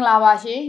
္ဂလာပါရှင်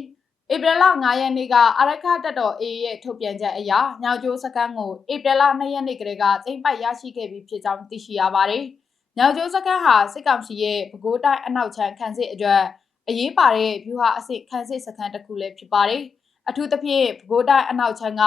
ဧပြီလ9ရက်နေ့ကအာရခတက်တော် AA ရဲ့ထုတ်ပြန်ချက်အရညောင်ကျိုးစခန်းကိုဧပြီလ2ရက်နေ့ကတည်းကသိမ်းပိုက်ရရှိခဲ့ပြီးဖြစ်ကြောင်းသိရှိရပါတယ်။ညောင်ကျိုးစခန်းဟာစစ်ကောင်စီရဲ့ပဲခူးတိုင်းအနောက်ချမ်းခန်းစစ်အတွက်အရေးပါတဲ့ဗျူဟာအဆင့်ခန်းစစ်စခန်းတစ်ခုလည်းဖြစ်ပါတယ်။အထူးသဖြင့်ပဲခူးတိုင်းအနောက်ချမ်းက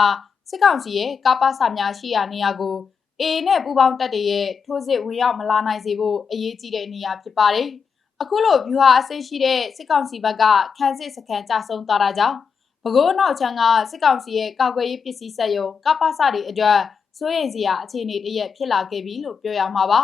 စစ်ကောင်စီရဲ့ကာပါစာများရှိရာနေရာကို AA နဲ့ပူးပေါင်းတပ်တွေရဲ့ထိုးစစ်ဝင်ရောက်မလာနိုင်စေဖို့အရေးကြီးတဲ့နေရာဖြစ်ပါတယ်။ အခုလိုဗျူဟာအဆင့်ရှိတဲ့စစ်ကောင်စီဘက်ကခန်းစစ်စခန်းကြဆုံးသွားတာကြောင့်ပဲခူးနောက်ချမ်းကစစ်ကောင်စီရဲ့ကာကွယ်ရေးပစ္စည်းစက်ရုံကပ္ပစတွေအတွက်စိုးရိမ်စရာအခြေအနေတရက်ဖြစ်လာခဲ့ပြီလို့ပြောရမှာပါ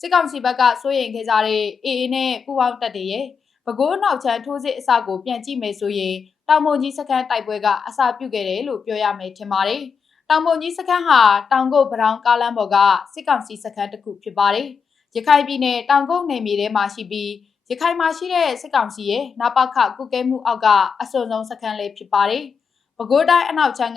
စစ်ကောင်စီဘက်ကစိုးရိမ်ခဲ့ကြတဲ့ AA နဲ့ပူးပေါင်းတပ်တွေရဲ့ပဲခူးနောက်ချမ်းထိုးစစ်အစကိုပြန်ကြည့်မယ်ဆိုရင်တောင်မုံကြီးစခန်းတိုက်ပွဲကအစပြုခဲ့တယ်လို့ပြောရမယ်ထင်ပါတယ်တောင်မုံကြီးစခန်းဟာတောင်ကုတ်ဗရောင်းကားလမ်းပေါ်ကစစ်ကောင်စီစခန်းတစ်ခုဖြစ်ပါတယ်ရခိုင်ပြည်နယ်တောင်ကုတ်နယ်မြေထဲမှာရှိပြီး ရခိုင်မှာရှိတဲ့စစ်ကောင်စီရဲ့နာပခကုကဲမှုအောက်ကအစွန်ဆုံးစခန်းလေးဖြစ်ပါတယ်။ပဲခူးတိုင်းအနောက်ချမ်း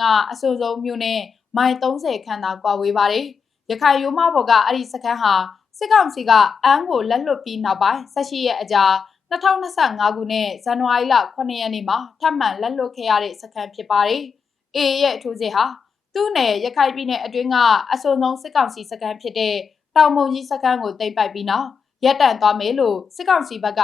ကအစွန်ဆုံးမြို့နဲ့မိုင်30ခန်းသာကွာဝေးပါတယ်။ရခိုင်ရိုးမဘော်ကအဲ့ဒီစခန်းဟာစစ်ကောင်စီကအန်းကိုလက်လွတ်ပြီးနောက်ပိုင်းဆက်ရှိရဲ့အကြာ2025ခုနှစ်ဇန်နဝါရီလ9ရက်နေ့မှာထပ်မံလက်လွတ်ခဲ့ရတဲ့စခန်းဖြစ်ပါတယ်။ A ရဲ့အထူးစစ်ဟာသူ့နယ်ရခိုင်ပြည်နယ်အတွင်းကအစွန်ဆုံးစစ်ကောင်စီစခန်းဖြစ်တဲ့တောင်မုံကြီးစခန်းကိုသိမ်းပိုက်ပြီးနောက် ရပ်တန့်သွားမယ်လို့စစ်ကောင်စီဘက်က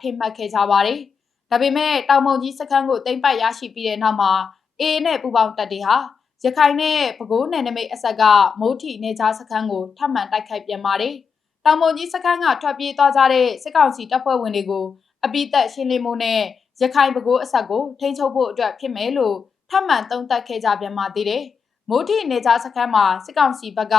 ထိမှတ်ခဲ့ကြပါတယ်။ဒါပေမဲ့တောင်မုံကြီးစခန်းကိုသိမ်းပိုက်ရရှိပြီးတဲ့နောက်မှာအေးနဲ့ပူပေါင်းတပ်တွေဟာရခိုင်နဲ့ပဲခူးနယ်နိမိတ်အဆက်ကမိုးထီနေကြားစခန်းကိုထပ်မံတိုက်ခိုက်ပြန်ပါတယ်။တောင်မုံကြီးစခန်းကထွက်ပြေးသွားကြတဲ့စစ်ကောင်စီတပ်ဖွဲ့ဝင်တွေကိုအပိသက်ရှင်းလင်းမှုနဲ့ရခိုင်ပဲခူးအဆက်ကိုထိန်းချုပ်ဖို့အတွက်ဖြစ်မယ်လို့ထပ်မံသုံးသပ်ခဲ့ကြပြန်ပါသေးတယ်။မိုးထီနေကြားစခန်းမှာစစ်ကောင်စီဘက်က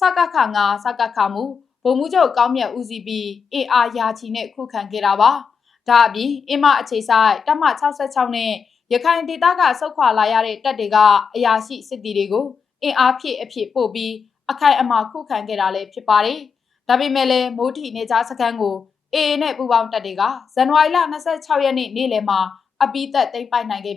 စကခငါစကခမှု ဗိုလ်မှူးချုပ်ကောင်းမြတ်ဦးစီးပြီးအင်အားရာချီနဲ့ခုခံခဲ့တာပါ။ဒါအပြင်အင်မအခြေဆိုင်တပ်မ66နဲ့ရခိုင်ဒေသကဆုတ်ခွာလာရတဲ့တပ်တွေကအရာရှိစစ်တီတွေကိုအင်အားဖြည့်အဖြစ်ပို့ပြီးအခိုင်အမာခုခံခဲ့တာလည်းဖြစ်ပါတယ်။ဒါပေမဲ့လည်းမိုးထီနေကြားစခန်းကိုအေအေနဲ့ပူပေါင်းတပ်တွေကဇန်နဝါရီလ26ရက်နေ့နေ့လယ်မှာအပိသက်သိမ်းပိုက်နိုင်ခဲ့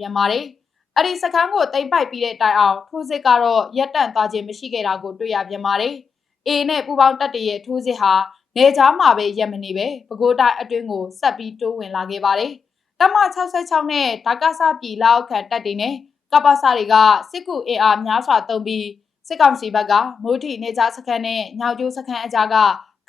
ပြန်ပါတယ်။အဲ့ဒီစခန်းကိုသိမ်းပိုက်ပြီးတဲ့တိုင်အောင်ထိုးစစ်ကတော့ရက်တန့်သွားခြင်းမရှိခဲ့တာကိုတွေ့ရပြန်ပါတယ်။ အေနဲ့ပူပေါင်းတပ်တွေရဲ့ထိုးစစ်ဟာနေကြားမှာပဲရက်မနေပဲပဲခူးတိုင်းအတွင်းကိုဆက်ပြီးတိုးဝင်လာခဲ့ပါတယ်။တပ်မ66နဲ့ဒါကဆပြည်လောက်ခံတပ်တွေနဲ့ကပ္ပစတွေကစစ်ကူအင်အားများစွာတုံးပြီးစစ်ကောင်စီဘက်ကမိုးထီနေကြားစခန်းနဲ့ညောင်ကျိုးစခန်းအကြားက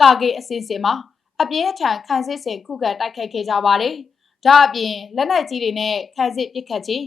ကာကေအစင်စင်မှာအပြင်းအထန်ခံစစ်စင်ခုခံတိုက်ခိုက်ခဲ့ကြပါတယ်။ဒါအပြင်လက်နက်ကြီးတွေနဲ့ခံစစ်ပစ်ခတ်ခြင်း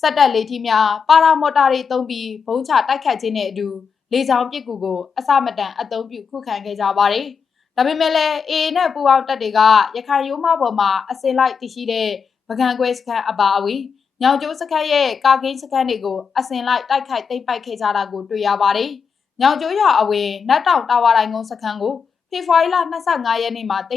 စက်တက်လေထီးများပါရာမော်တာတွေတုံးပြီးဘုံချတိုက်ခတ်ခြင်းနဲ့အတူ လေကြောင်းပစ်ကူကိုအစမတန်အသုံးပြုခုခံခဲ့ကြပါတယ်။ဒါပေမဲ့လည်း AA နဲ့ပူးပေါင်းတပ်တွေကရခိုင်ရိုးမပေါ်မှာအစင်လိုက်တည်ရှိတဲ့ဗကန်ကွဲစခန်းအပါအဝင်ညောင်ကျိုးစခန်းရဲ့ကာကင်းစခန်းတွေကိုအစင်လိုက်တိုက်ခိုက်သိမ်းပိုက်ခဲ့ကြတာကိုတွေ့ရပါတယ်။ညောင်ကျိုးရွာအဝင်နတ်တောင်တာဝါတိုင်းကုန်းစခန်းကိုဖေဖော်ဝါရီလ25ရက်နေ့မှာသိ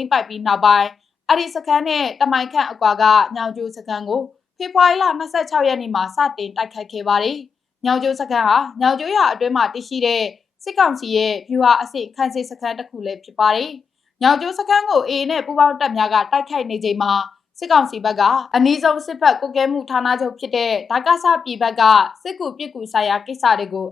မ်းပိုက်ပြီးနောက်ပိုင်းအဲ့ဒီစခန်းနဲ့တမိုင်ခန့်အကွာကညောင်ကျိုးစခန်းကိုဖေဖော်ဝါရီလ26ရက်နေ့မှာစတင်တိုက်ခိုက်ခဲ့ပါတယ်။ ညောင်ကျိုးစခန်းဟာညောင်ကျိုးရွာအတွင်းမှာတည်ရှိတဲ့စစ်ကောင်စီရဲ့ဗျူဟာအစစ်ခန်းစစ်စခန်းတစ်ခုလည်းဖြစ်ပါတယ်။ညောင်ကျိုးစခန်းကိုအေအေနဲ့ပူးပေါင်းတပ်များကတိုက်ခိုက်နေချိန်မှာစစ်ကောင်စီဘက်ကအနည်းဆုံးစစ်ဖက်ကုကဲမှုဌာနချုပ်ဖြစ်တဲ့ဒါကဆပြည်ဘက်ကစစ်ကူပြစ်ကူဆိုင်ရာကိစ္စတွေကို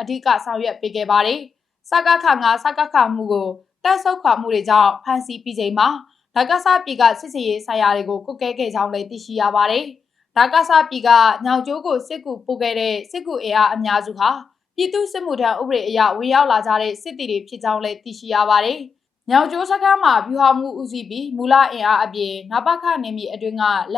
အဓိကဆောင်ရွက်ပေးခဲ့ပါတယ်။စကခငါစကခမှုကိုတက်ဆုတ်ခွာမှုတွေကြောင့်ဖမ်းဆီးပြီးချိန်မှာဒါကဆပြည်ကစစ်စီရေးဆိုင်ရာတွေကိုကုကဲခဲ့ကြောင်းလည်းသိရှိရပါတယ်။ ဒါကဆပြည်ကညောင်ကျိုးကိုစစ်ကူပို့ခဲ့တဲ့စစ်ကူအင်အားအများစုဟာပြည်သူစစ်မှုထမ်းဥပဒေအရဝင်ရောက်လာကြတဲ့စစ်တီတွေဖြစ်ကြောင်းလည်းသိရှိရပါတယ်။ညောင်ကျိုးစခန်းမှာဗျူဟာမှုဦးစီးပြီးမူလအင်အားအပြင်နပခနေမီအတွင်းကလ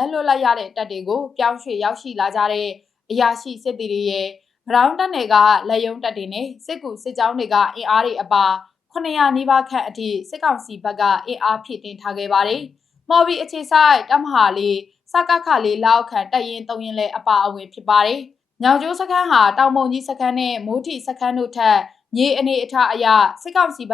က်လွတ်လိုက်ရတဲ့တပ်တွေကိုပြောင်းရွှေ့ရောက်ရှိလာကြတဲ့အရာရှိစစ်တီတွေရဲ့ဗရောင်းတပ်တွေကလက်ယုံတပ်တွေနဲ့စစ်ကူစစ်ကြောင်းတွေကအင်အားတွေအပါ900နီးပါးခန့်အထိစစ်ကောင်စီဘက်ကအင်အားဖြည့်တင်ထားခဲ့ပါတယ်။မော်ဘီအခြေဆိုင်တမဟာလေး စကခလေးလောက်ခံတက်ရင်တုံရင်လဲအပါအဝင်ဖြစ်ပါတယ်။ညောင်ကျိုးစခန်းဟာတောင်မုံကြီးစခန်းနဲ့မိုးထီစခန်းတို့ထက်မြေအနေအထားအရစစ်ကောင်စီဘ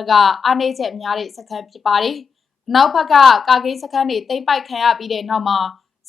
က်ကအားနည်းချက်များတဲ့စခန်းဖြစ်ပါတယ်။အနောက်ဘက်ကကာကိန်းစခန်းတွေတိမ့်ပိုက်ခံရပြီးတဲ့နောက်မှာ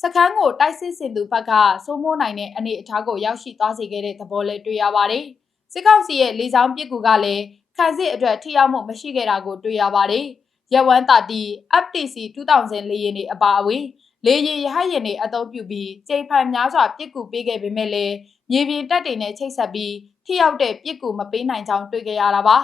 စခန်းကိုတိုက်စစ်စင်သူဘက်ကစိုးမိုးနိုင်တဲ့အနေအထားကိုရောက်ရှိသွားစေခဲ့တဲ့သဘောလည်းတွေ့ရပါတယ်။စစ်ကောင်စီရဲ့လေကြောင်းပစ်ကူကလည်းခံစစ်အတွက်ထိရောက်မှုမရှိခဲ့တာကိုတွေ့ရပါတယ်။ရဝမ်တာတီ FTC 2000လေယာဉ်တွေအပါအဝင် လေရင်ရဟတ်ရင်တွေအသုံးပြုပြီးကြိမ်ဖန်များစွာပြစ်ကူပေးခဲ့ပေမဲ့လည်းမြေပြင်တပ်တွေနဲ့ချိတ်ဆက်ပြီးထိရောက်တဲ့ပြစ်ကူမပေးနိုင်ကြောင်းတွေ့ကြရတာပါ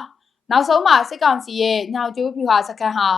နောက်ဆုံးမှာစစ်ကောင်စီရဲ့ညောင်ကျိုးဖြူဟာစခန်းဟာ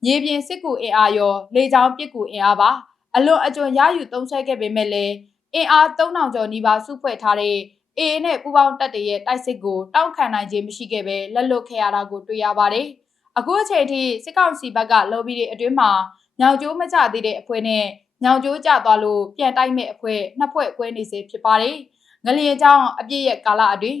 မြေပြင်စစ်ကူအင်အားရောလေကြောင်းပြစ်ကူအင်အားပါအလွန်အကျွံရယူသုံးဆွဲခဲ့ပေမဲ့လည်းအင်အား3000ကျော်နီးပါးစုဖွဲ့ထားတဲ့အေအေနဲ့ပူပေါင်းတပ်တွေရဲ့တိုက်စစ်ကိုတောက်ခံနိုင်ခြင်းမရှိခဲ့ပဲလက်လွတ်ခဲ့ရတာကိုတွေ့ရပါတယ်။အခုအချိန်ထိစစ်ကောင်စီဘက်ကလော်ဘီတွေအတွင်းမှာ ညောင်ကျိုးမကြသေးတဲ့အဖွဲ့နဲ့ညောင်ကျိုးကြသွားလို့ပြန်တိုက်မဲ့အဖွဲ့နှစ်ဖွဲ့ကွဲနေစေဖြစ်ပါတယ်။ငလျင်ကြောင့်အပြည့်ရဲ့ကာလအတွင်း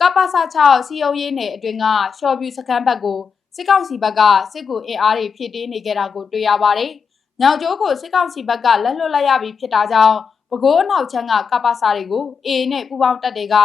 ကပ္ပစ6စီယုံရေးနယ်အတွင်းကရှော့ဗျူစခန်းဘက်ကိုစစ်ကောင်စီဘက်ကစစ်ကူအင်အားတွေဖြည့်တင်းနေကြတာကိုတွေ့ရပါတယ်။ညောင်ကျိုးကိုစစ်ကောင်စီဘက်ကလက်လွတ်လိုက်ရပြီးဖြစ်တာကြောင့်ပဲခူးအနောက်ချမ်းကကပ္ပစာတွေကိုအေအေနဲ့ပူပေါင်းတပ်တွေက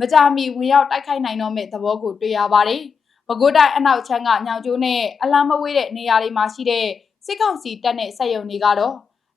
မကြမီဝင်ရောက်တိုက်ခိုက်နိုင်တော့မဲ့သဘောကိုတွေ့ရပါတယ်။ပဲခူးတိုင်းအနောက်ချမ်းကညောင်ကျိုးနဲ့အလံမဝေးတဲ့နေရာတွေမှာရှိတဲ့ စစ်ကောင်စီတပ်နဲ့ဆက်ယုံတွေကတော့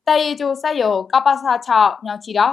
တရေကျိုဆက်ယုံကပ္ပစာ6ညောင်ချီတာ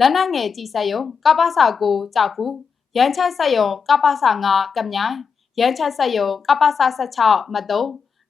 လက်နက်ငယ်ကြီးဆက်ယုံကပ္ပစာ9ကြောက်ဘူးရန်ချက်ဆက်ယုံကပ္ပစာ9ကမြိုင်ရန်ချက်ဆက်ယုံကပ္ပစာ16မတုံ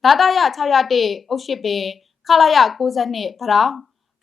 ဒါတာရ601အုတ်ရှိပင်ခလာရ62ဗရောင်း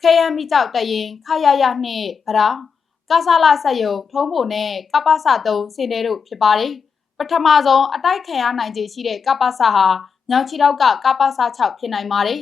ခေယံမိကြောက်တရင်ခရရနှင့်ဗရောင်းကာဆာလာဆက်ယုံထုံးဖို့နဲ့ကပ္ပစာ3စင်တဲတို့ဖြစ်ပါတယ်ပထမဆုံးအတိုက်ခံရနိုင်ခြေရှိတဲ့ကပ္ပစာဟာ ညောင်ချီတော့ကကပ္ပစာ6ဖြစ်နိုင်ပါတယ်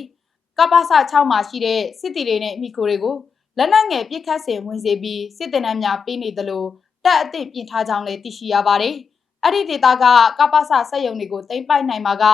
ကပ္ပစာ6မှာရှိတဲ့စစ်တီတွေနဲ့မိခိုတွေကိုလက်နက်ငယ်ပြစ်ခတ်စင်ဝင်စေပြီးစစ်တပ်နှမ်းများပေးနေသလိုတက်အသင့်ပြင်ထားကြောင်းလည်းသိရှိရပါတယ်။အဲ့ဒီဒေတာကကပ္ပစာစက်ယုံတွေကိုတင်ပိုက်နိုင်မှာက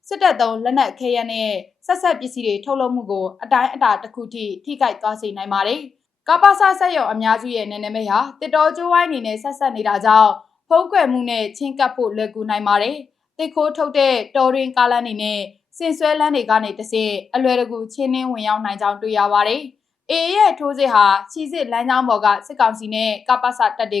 စစ်တပ်သုံးလက်နက်ခဲယမ်းနဲ့ဆက်ဆက်ပစ္စည်းတွေထုတ်လုပ်မှုကိုအတိုင်းအတာတစ်ခုထိထိခိုက်သွားစေနိုင်ပါတယ်။ကပ္ပစာစက်ယုံအများစုရဲ့နာမည်ဟာတစ်တော်ကျိုးဝိုင်းအနေနဲ့ဆက်ဆက်နေတာကြောင့်ဖုံးကွယ်မှုနဲ့ချင်းကပ်ဖို့လွယ်ကူနိုင်ပါတယ်။ တစ်ခိုးထုတ်တဲ့တော်ရင်ကားလန်းတွေနဲ့စင်ဆွဲလန်းတွေကနေတဆင့်အလွယ်တကူချင်းနှင်းဝင်ရောက်နိုင်ကြောင်းတွေ့ရပါတယ်။အေရဲ့ထိုးစစ်ဟာချီစစ်လမ်းကြောင်းပေါ်ကစစ်ကောင်စီနဲ့ကပ္ပစတပ်တွေ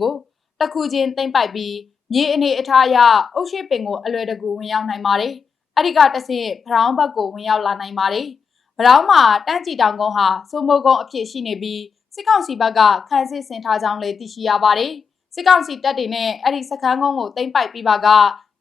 ကိုတခုချင်းသိမ့်ပိုက်ပြီးမြေအနေအထားအရအုတ်ရှိပင်ကိုအလွယ်တကူဝင်ရောက်နိုင်ပါတယ်။အဲ့ဒီကတဆင့်ဘရောင်းဘက်ကိုဝင်ရောက်လာနိုင်ပါတယ်။ဘရောင်းမှာတန်းကြည်တောင်ကုန်းဟာစိုးမိုးကုန်းအဖြစ်ရှိနေပြီးစစ်ကောင်စီဘက်ကခန်းစစ်ဆင်ထားကြောင်းလည်းသိရှိရပါတယ်။စစ်ကောင်စီတပ်တွေနဲ့အဲ့ဒီစခန်းကုန်းကိုသိမ့်ပိုက်ပြီးပါက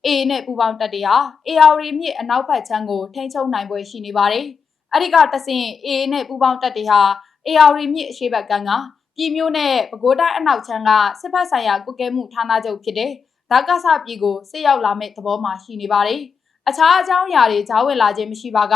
အေနဲ့ပူပေါင်းတပ်တွေဟာအေယာရီမြစ်အနောက်ဘက်ခြမ်းကိုထိန်းချုပ်နိုင်ပွဲရှိနေပါတယ်။အဲ့ဒီကတဆင့်အေနဲ့ပူပေါင်းတပ်တွေဟာအေယာရီမြစ်အရှေ့ဘက်ကကပြည်မျိုးနဲ့ပဲခူးတိုင်းအနောက်ချမ်းကစစ်ဖက်ဆိုင်ရာကုကဲမှုဌာနချုပ်ဖြစ်တဲ့ဒါကဆပြည်ကိုစစ်ရောက်လာမဲ့သဘောမှရှိနေပါတယ်။အခြားအကြောင်းအရာတွေကြားဝင်လာခြင်းမရှိပါက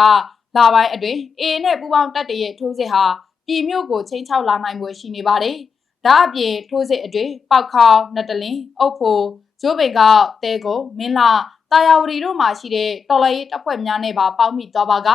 လာပိုင်းအတွင်းအေနဲ့ပူပေါင်းတပ်တွေရဲ့ထိုးစစ်ဟာပြည်မျိုးကိုချိန်ချောက်လာနိုင်ပွဲရှိနေပါတယ်။ဒါအပြင်ထိုးစစ်အတွင်းပောက်ခေါနတလင်းအုပ်ဖို့ ကျိုးပင်ကတဲကုန်းမင်းလာတာယာဝတီတို့မှာရှိတဲ့တော်လရေးတပ်ဖွဲ့များနဲ့ပါပေါင်းမိသွားပါက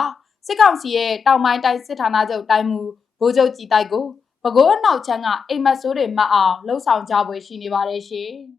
စစ်ကောင်စီရဲ့တောင်ပိုင်းတိုင်းစစ်ဌာနချုပ်တိုင်းမူဗိုလ်ချုပ်ကြီးတိုက်ကိုပဲခူးအနောက်ချမ်းကအိမ်မက်ဆိုးတွေမှတ်အောင်လှုပ်ဆောင်ကြပွဲရှိနေပါတယ်ရှင်။